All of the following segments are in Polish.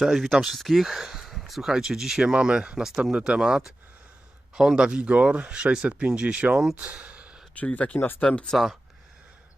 Cześć, witam wszystkich. Słuchajcie, dzisiaj mamy następny temat. Honda Vigor 650, czyli taki następca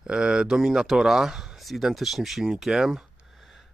e, Dominatora z identycznym silnikiem.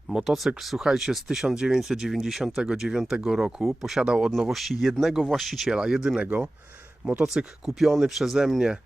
Motocykl, słuchajcie, z 1999 roku. Posiadał od nowości jednego właściciela, jedynego. Motocykl kupiony przeze mnie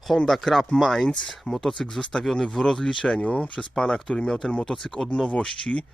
Honda Crab Mainz. Motocykl zostawiony w rozliczeniu przez pana, który miał ten motocykl od nowości.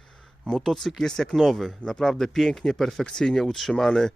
Motocykl jest jak nowy, naprawdę pięknie, perfekcyjnie utrzymany,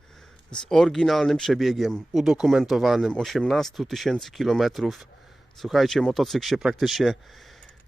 z oryginalnym przebiegiem, udokumentowanym, 18 tysięcy kilometrów. Słuchajcie, motocykl się praktycznie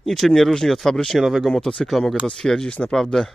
niczym nie różni od fabrycznie nowego motocykla, mogę to stwierdzić, jest naprawdę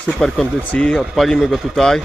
super kondycji. Odpalimy go tutaj.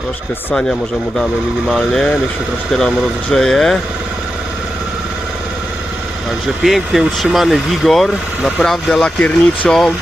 Troszkę ssania może mu damy minimalnie, niech się troszkę nam rozgrzeje. Także pięknie utrzymany Wigor, naprawdę lakierniczo,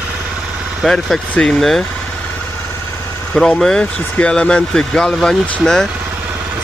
perfekcyjny. Chromy, wszystkie elementy galwaniczne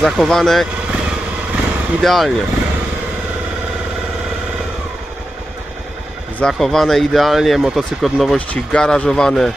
zachowane idealnie. Zachowane idealnie, motocykl od nowości garażowany,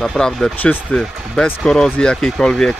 naprawdę czysty, bez korozji jakiejkolwiek,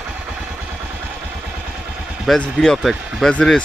bez wgniotek, bez rys,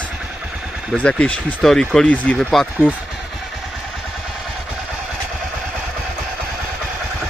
bez jakiejś historii kolizji, wypadków.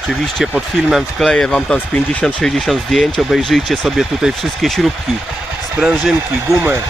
Oczywiście pod filmem wkleję Wam tam z 50-60 zdjęć. Obejrzyjcie sobie tutaj wszystkie śrubki, sprężynki, gumy.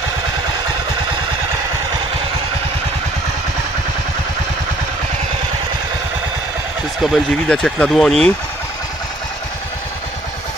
Wszystko będzie widać jak na dłoni.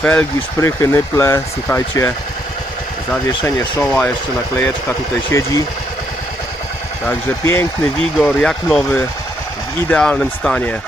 Felgi, szprychy, nyple, słuchajcie. Zawieszenie szoła, jeszcze naklejeczka tutaj siedzi. Także piękny wigor, jak nowy, w idealnym stanie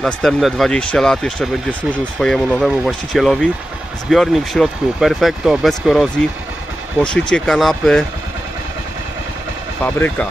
następne 20 lat jeszcze będzie służył swojemu nowemu właścicielowi. Zbiornik w środku perfekto, bez korozji. Poszycie kanapy. Fabryka.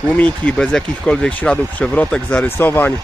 Tłumiki bez jakichkolwiek śladów przewrotek, zarysowań.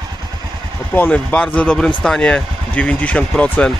Opony w bardzo dobrym stanie, 90%.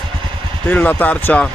Tylna tarcza.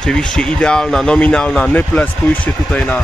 Oczywiście idealna, nominalna. Nyple, spójrzcie tutaj na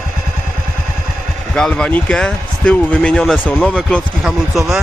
galwanikę. Z tyłu wymienione są nowe klocki hamulcowe.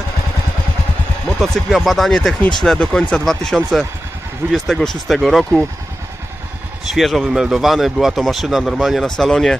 Motocykl miał badanie techniczne do końca 2026 roku. Świeżo wymeldowany. Była to maszyna normalnie na salonie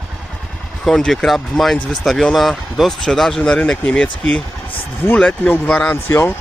w Hondzie Crab w Mainz wystawiona do sprzedaży na rynek niemiecki z dwuletnią gwarancją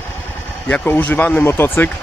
jako używany motocykl.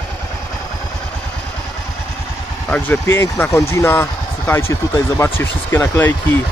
Także piękna Hondzina. Słuchajcie, tutaj zobaczcie wszystkie naklejki.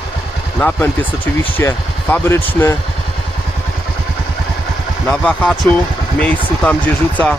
Napęd jest oczywiście fabryczny. Na wahaczu, w miejscu tam gdzie rzuca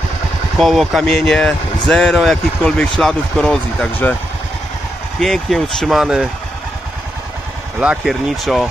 koło kamienie, zero jakichkolwiek śladów korozji. Także pięknie utrzymany lakierniczo,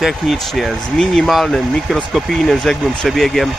technicznie, z minimalnym, mikroskopijnym, rzekłbym, przebiegiem.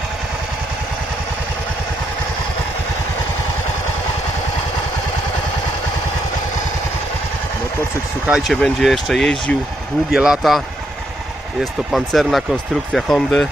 Motocykl, słuchajcie, będzie jeszcze jeździł długie lata. Jest to pancerna konstrukcja Hondy.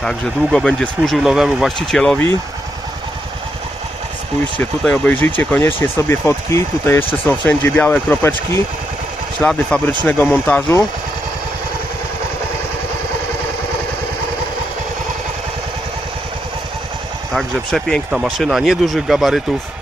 Także długo będzie służył nowemu właścicielowi. Spójrzcie, tutaj obejrzyjcie koniecznie sobie fotki. Tutaj jeszcze są wszędzie białe kropeczki. Ślady fabrycznego montażu. Także przepiękna maszyna, niedużych gabarytów.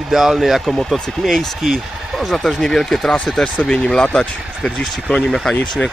Idealny jako motocykl miejski. Można też niewielkie trasy też sobie nim latać. 40 koni mechanicznych.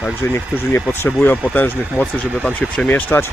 Także niektórzy nie potrzebują potężnych mocy, żeby tam się przemieszczać.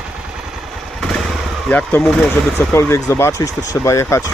Jak to mówią, żeby cokolwiek zobaczyć, to trzeba jechać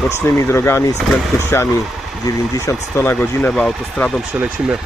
bocznymi drogami z prędkościami 90-100 na godzinę, bo autostradą przelecimy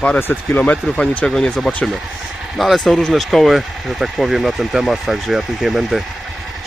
paręset kilometrów, a niczego nie zobaczymy. No ale są różne szkoły, że tak powiem, na ten temat, także ja tu nie będę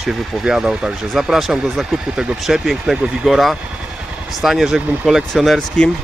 się wypowiadał. Także zapraszam do zakupu tego przepięknego Wigora w stanie, rzekłbym, kolekcjonerskim.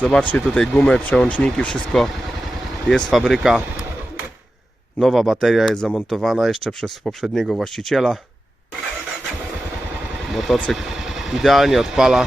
Zobaczcie tutaj gumy, przełączniki, wszystko jest fabryka. Nowa bateria jest zamontowana jeszcze przez poprzedniego właściciela. Motocykl idealnie odpala.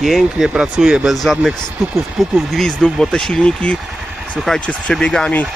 Pięknie pracuje, bez żadnych stuków, puków, gwizdów, bo te silniki, słuchajcie, z przebiegami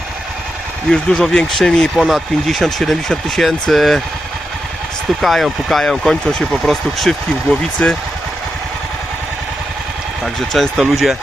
już dużo większymi, ponad 50-70 tysięcy, stukają, pukają, kończą się po prostu krzywki w głowicy. Także często ludzie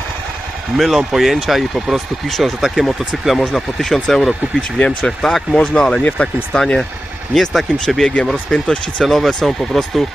mylą pojęcia i po prostu piszą, że takie motocykle można po 1000 euro kupić w Niemczech. Tak, można, ale nie w takim stanie, nie z takim przebiegiem. Rozpiętości cenowe są po prostu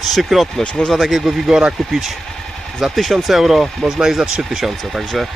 trzykrotność. Można takiego Wigora kupić za 1000 euro, można i za 3000. Także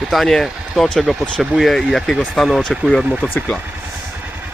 pytanie, kto czego potrzebuje i jakiego stanu oczekuje od motocykla.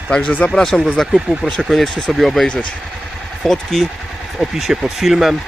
Także zapraszam do zakupu. Proszę koniecznie sobie obejrzeć fotki w opisie pod filmem.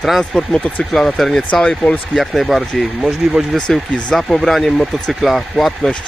Transport motocykla na terenie całej Polski jak najbardziej. Możliwość wysyłki za pobraniem motocykla, płatność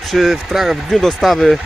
przy, w, w dniu dostawy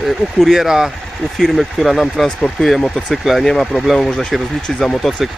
y, u kuriera, u firmy, która nam transportuje motocykle. Nie ma problemu, można się rozliczyć za motocykl,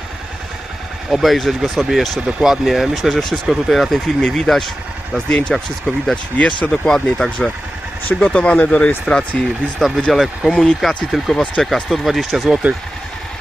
obejrzeć go sobie jeszcze dokładnie. Myślę, że wszystko tutaj na tym filmie widać. Na zdjęciach wszystko widać jeszcze dokładniej, także przygotowany do rejestracji. Wizyta w Wydziale Komunikacji tylko Was czeka 120 zł.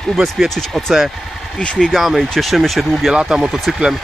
Ubezpieczyć OC i śmigamy i cieszymy się długie lata motocyklem,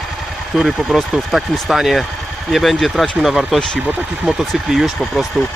który po prostu w takim stanie nie będzie tracił na wartości, bo takich motocykli już po prostu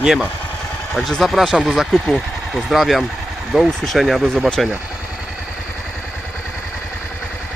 nie ma. Także zapraszam do zakupu. Pozdrawiam. Do usłyszenia, do zobaczenia.